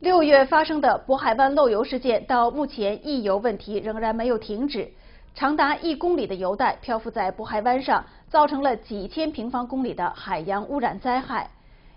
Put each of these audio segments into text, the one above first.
六月发生的渤海湾漏油事件，到目前溢油问题仍然没有停止。长达一公里的油带漂浮在渤海湾上，造成了几千平方公里的海洋污染灾害。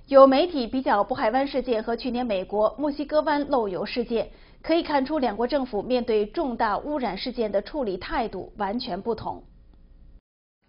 有媒体比较渤海湾事件和去年美国墨西哥湾漏油事件，可以看出两国政府面对重大污染事件的处理态度完全不同。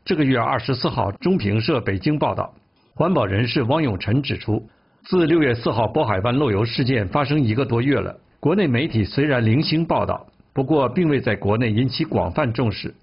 这个月二十四号，中评社北京报道，环保人士汪永晨指出。自六月四号渤海湾漏油事件发生一个多月了，国内媒体虽然零星报道，不过并未在国内引起广泛重视。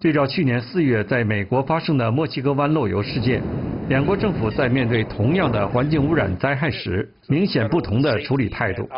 对照去年四月在美国发生的墨西哥湾漏油事件，两国政府在面对同样的环境污染灾害时，明显不同的处理态度。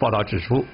报道指出，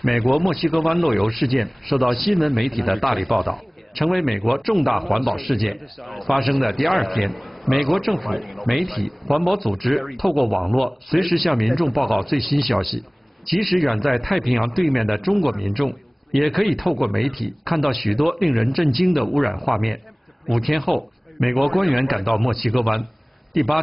美国墨西哥湾漏油事件受到新闻媒体的大力报道。成为美国重大环保事件发生的第二天，美国政府、媒体、环保组织透过网络随时向民众报告最新消息。即使远在太平洋对面的中国民众，也可以透过媒体看到许多令人震惊的污染画面。五天后，美国官员赶到墨西哥湾。第八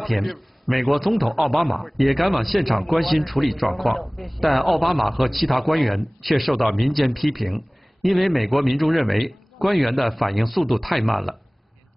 天，美国总统奥巴马也赶往现场关心处理状况，但奥巴马和其他官员却受到民间批评，因为美国民众认为。官员的反应速度太慢了。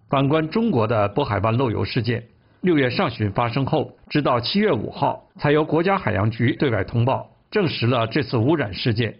反观中国的渤海湾漏油事件，六月上旬发生后，直到七月五号才由国家海洋局对外通报，证实了这次污染事件。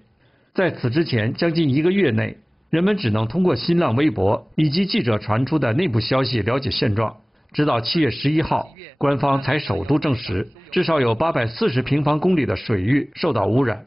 在此之前将近一个月内，人们只能通过新浪微博以及记者传出的内部消息了解现状。直到七月十一号，官方才首度证实，至少有八百四十平方公里的水域受到污染。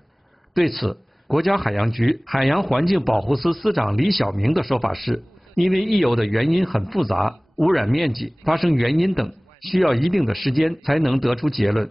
对此，国家海洋局海洋环境保护司司长李晓明的说法是，因为溢油的原因很复杂，污染面积、发生原因等需要一定的时间才能得出结论。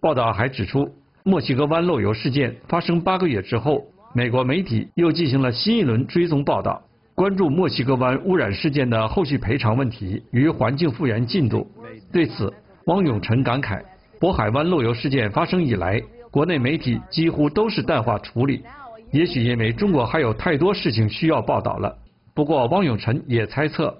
报道还指出，墨西哥湾漏油事件发生八个月之后，美国媒体又进行了新一轮追踪报道，关注墨西哥湾污染事件的后续赔偿问题与环境复原进度。对此，汪永晨感慨：渤海湾漏油事件发生以来，国内媒体几乎都是淡化处理。也许因为中国还有太多事情需要报道了。不过汪永晨也猜测，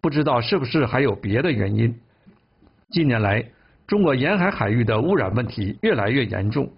不知道是不是还有别的原因。近年来，中国沿海海域的污染问题越来越严重。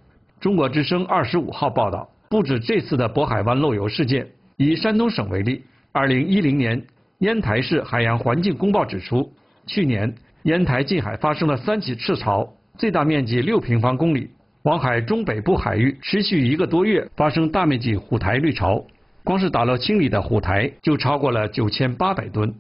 中国之声二十五号报道，不止这次的渤海湾漏油事件。以山东省为例，二零一零年烟台市海洋环境公报指出，去年烟台近海发生了三起赤潮，最大面积六平方公里。黄海中北部海域持续一个多月发生大面积虎台绿潮，光是打捞清理的虎台就超过了九千八百吨。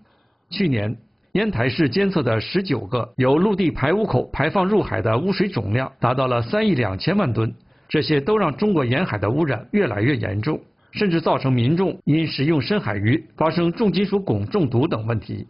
去年，烟台市监测的十九个由陆地排污口排放入海的污水总量达到了三亿两千万吨，这些都让中国沿海的污染越来越严重，甚至造成民众因食用深海鱼发生重金属汞中毒等问题。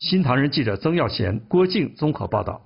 新唐人记者曾耀贤、郭静综合报道。